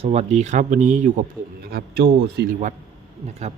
สวัสดีครับ วันนี้อยู่กับผมนะครับ โจ้สิริวัตรนะครับ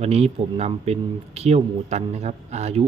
วันนี้ผมนำเป็นเคี่ยวหมูตันนะครับ อายุ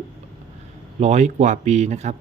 ร้อยกว่าปีนะครับ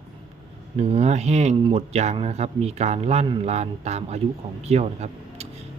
เนื้อแห้งหมดยางนะครับ มีการลั่นลานตามอายุของเคี่ยวนะครับ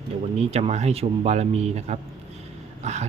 เดี๋ยววันนี้จะมาให้ชมบารมีนะครับ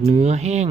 เนื้อแห้ง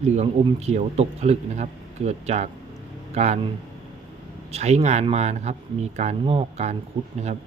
เหลืองอมเขียวตกผลึกนะครับ เกิดจากการใช้งานมานะครับ มีการงอกการคุดนะครับ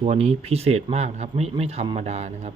ตัวนี้พิเศษมากนะครับ ไม่ไม่ธรรมดานะครับ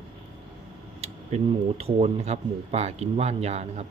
เป็นหมูโทนนะครับ หมูป่ากินว่านยานะครับ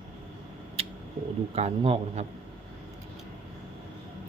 โอ้ดูการงอกนะครับ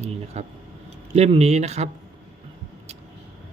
นี่นะครับ เล่มนี้นะครับ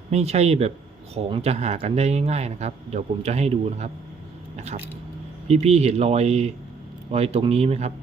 ไม่ใช่แบบของจะหากันได้ง่าย ๆนะครับ เดี๋ยวผมจะให้ดูนะครับนะครับ พี่ๆเห็นรอยรอยตรงนี้ไหมครับ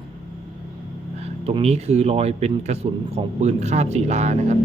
ตรงนี้คือรอยเป็นกระสุนของปืนคาบศิลานะครับ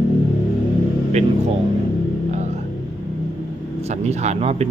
เป็นของ สันนิษฐานว่าเป็น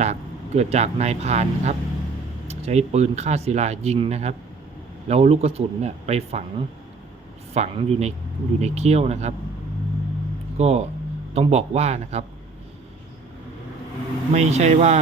จากเกิดจากนายพานครับ ใช้ปืนฆ่าศิลายิงนะครับ แล้วลูกกระสุนเนี่ยไปฝังฝังอยู่ในอยู่ในเขี้ยวนะครับ ก็ต้องบอกว่านะครับ ไม่ใช่ว่า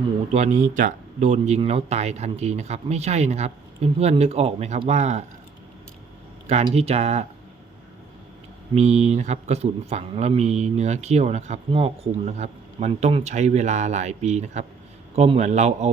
หมูตัวนี้จะโดนยิงแล้วตายทันทีนะครับ ไม่ใช่นะครับ เพื่อนๆนึกออกไหมครับว่า การที่จะ มีนะครับกระสุนฝังแล้วมีเนื้อเขี้ยวนะครับ งอกคุมนะครับ มันต้องใช้เวลาหลายปีนะครับ ก็เหมือนเราเอา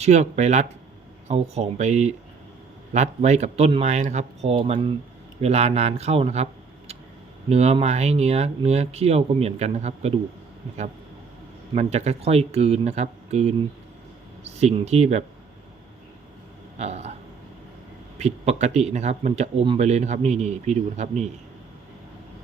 เชือกไปรัด เอาของไปรัดไว้กับต้นไม้นะครับ พอมันเวลานานเข้านะครับ เนื้อไม้เนื้อเนื้อเขี้ยวก็เหมือนกันนะครับ กระดูกนะครับ มันจะค่อยๆกืนนะครับ กืนสิ่งที่แบบผิดปกตินะครับ มันจะอมไปเลยนะครับ นี่นี่พี่ดูนะครับนี่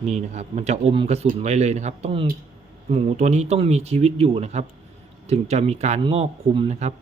นี่นะครับ มันจะอมกระสุนไว้เลยนะครับ ต้องหมูตัวนี้ต้องมีชีวิตอยู่นะครับ ถึงจะมีการงอกคุมนะครับ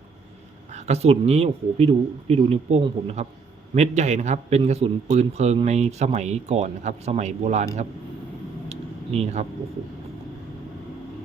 กระสุนนี้โอ้โหพี่ดูพี่ดูนิ้วโป้งผมนะครับ เม็ดใหญ่นะครับ เป็นกระสุนปืนเพลิงในสมัยก่อนนะครับ สมัยโบราณครับ นี่นะครับโอ้โห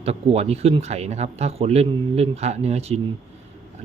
ตะกั่วนี่ขึ้นไข่นะครับ ถ้าคนเล่นเล่นพระเนื้อชิ้น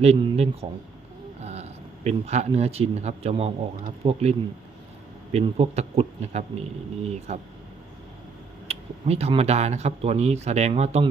เล่นเล่นของอเป็นพระเนื้อชิ้นนะครับ จะมองออกนะครับ พวกเล่นเป็นพวกตะกุดนะครับ นี่นี่ครับ ไม่ธรรมดานะครับ ตัวนี้แสดงว่าต้อง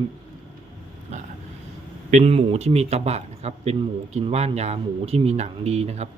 เป็นหมูที่มีตะบะนะครับ เป็นหมูกินว่านยาหมูที่มีหนังดีนะครับ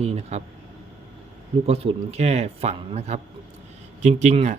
นี่นะครับ ลูกกระสุนแค่ฝังนะครับ จริงๆอะ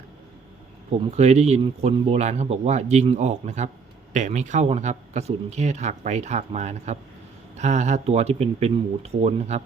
ผมเคยได้ยินคนโบราณเขาบอกว่ายิงออกนะครับ แต่ไม่เข้านะครับ กระสุนแค่ถากไปถากมานะครับ ถ้าถ้าตัวที่เป็นเป็นหมูโทนนะครับ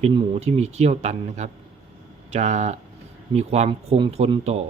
เป็นหมูที่มีเขี้ยวตันนะครับ จะมีความคงทนต่อ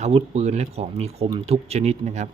อาวุธปืนและของมีคมทุกชนิดนะครับ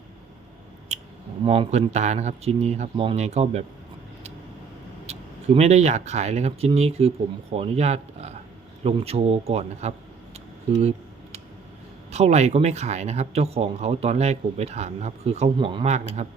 มองเพลินตานะครับ ชิ้นนี้ครับ มองไงก็แบบ คือไม่ได้อยากขายเลยครับ ชิ้นนี้คือผมขออนุญาตลงโชว์ก่อนนะครับ คือเท่าไหร่ก็ไม่ขายนะครับ เจ้าของเขาตอนแรกผมไปถามนะครับ คือเขาห่วงมากนะครับ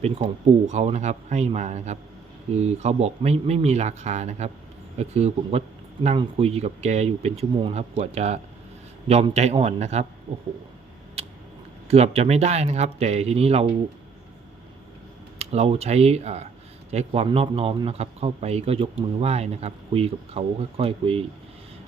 เป็นของปู่เขานะครับ ให้มานะครับ คือเขาบอกไม่ไม่มีราคานะครับ ก็คือผมก็นั่งคุยกับแกอยู่เป็นชั่วโมงครับ กว่าจะ ยอมใจอ่อนนะครับ โอ้โห เกือบจะไม่ได้นะครับ แต่ทีนี้เรา เราใช้อ่าใช้ความนอบน้อมนะครับ เข้าไปก็ยกมือไหว้นะครับ คุยกับเขาค่อยๆคุย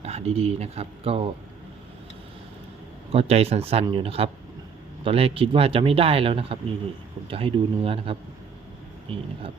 อ่าดีๆนะครับ ก็ ก็ใจสั่นๆอยู่นะครับ ตอนแรกคิดว่าจะไม่ได้แล้วนะครับ นี่ผมจะให้ดูเนื้อนะครับ นี่นะครับ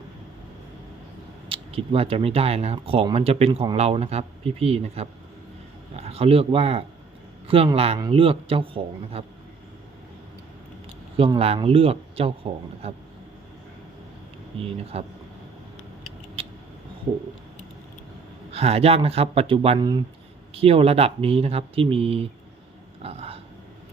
คิดว่าจะไม่ได้นะครับ ของมันจะเป็นของเรานะครับ พี่ๆนะครับเขาเลือกว่า เครื่องรางเลือกเจ้าของนะครับ เครื่องรางเลือกเจ้าของนะครับ นี่นะครับโหหายากนะครับ ปัจจุบันเขี้ยวระดับนี้นะครับที่มี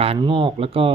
การงอกแล้วก็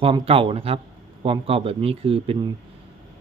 ความเก่านะครับ ความเก่าแบบนี้คือเป็น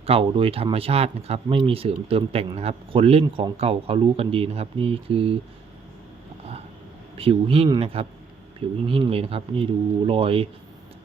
เก่าโดยธรรมชาตินะครับ ไม่มีเสริมเติมแต่งนะครับ คนเล่นของเก่าเขารู้กันดีนะครับ นี่คือผิวหิ้งนะครับ ผิวหิ้งๆเลยนะครับ นี่ดูรอย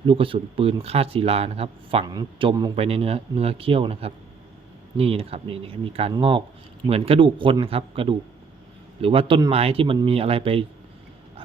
ลูกกระสุนปืนคาดศิลานะครับ ฝังจมลงไปในเนื้อเนื้อเขี้ยวนะครับ นี่นะครับนี่นี่มีการงอกเหมือนกระดูกคนนะครับ กระดูก หรือว่าต้นไม้ที่มันมีอะไรไป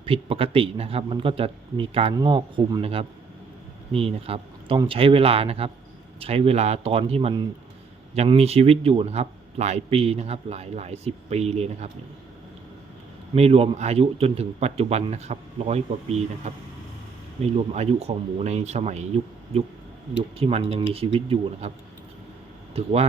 ผิดปกตินะครับ มันก็จะมีการงอกคุมนะครับ นี่นะครับ ต้องใช้เวลานะครับ ใช้เวลาตอนที่มันยังมีชีวิตอยู่นะครับ หลายปีนะครับ หลายหลายสิบปีเลยนะครับ ไม่รวมอายุจนถึงปัจจุบันนะครับร้อยกว่าปีนะครับ ไม่รวมอายุของหมูในสมัยยุคยุคยุคที่มันยังมีชีวิตอยู่นะครับ ถือว่า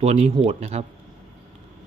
ตัวนี้โหดนะครับ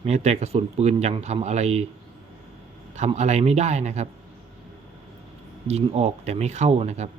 แม้แต่กระสุนปืนยังทำอะไรทำอะไรไม่ได้นะครับ ยิงออกแต่ไม่เข้านะครับ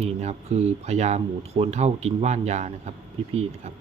นี่นะครับคือพญาหมูโทนเท่ากินว่านยานะครับ พี่ๆนะครับ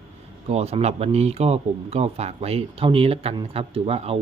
ก็สำหรับวันนี้ก็ผมก็ฝากไว้เท่านี้แล้วกันนะครับ ถือว่าเอา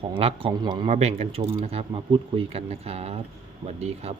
ของรักของห่วงมาแบ่งกันชมนะครับ มาพูดคุยกันนะครับสวัสดีครับ